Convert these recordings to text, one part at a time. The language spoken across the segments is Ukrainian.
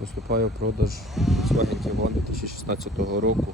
Поступає в продаж Volkswagen Tiguan 2016 року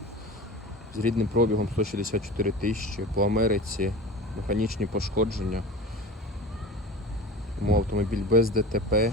з рідним пробігом 164 тисячі по Америці, механічні пошкодження. Тому автомобіль без ДТП,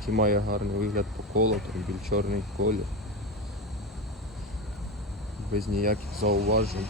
який має гарний вигляд по колу, автомобіль чорний колір, без ніяких зауважень.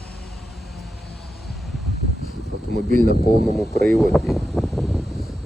Автомобіль на повному приводі,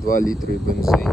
2 літри бензин.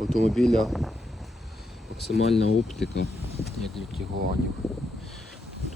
Автомобіля максимальна оптика, як для тігуанів.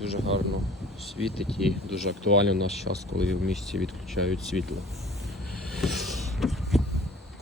Дуже гарно світить і дуже актуально в наш час, коли в місті відключають світло.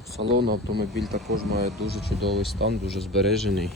Салон автомобіль також має дуже чудовий стан, дуже збережений.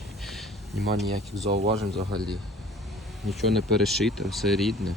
Нема ніяких зауважень взагалі. Нічого не перешите, все рідне.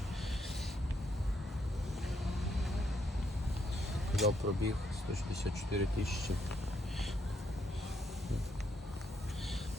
Взяв пробіг 164 тисячі.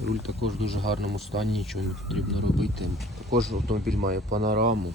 Руль також в дуже гарному стані, нічого не потрібно робити. Також автомобіль має панораму,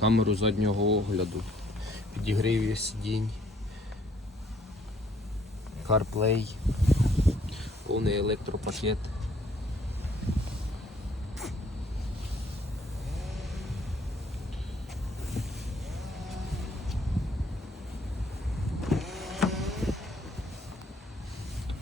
камеру заднього огляду, підігрів сидінь, CarPlay, повний електропакет.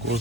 Також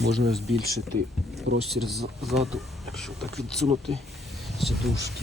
можна збільшити простір ззаду, якщо так відсунути сідушки.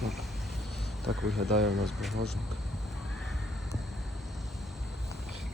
Так, так виглядає у нас багажник.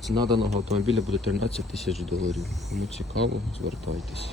Ціна даного автомобіля буде 13 тисяч доларів. Кому цікаво, звертайтесь.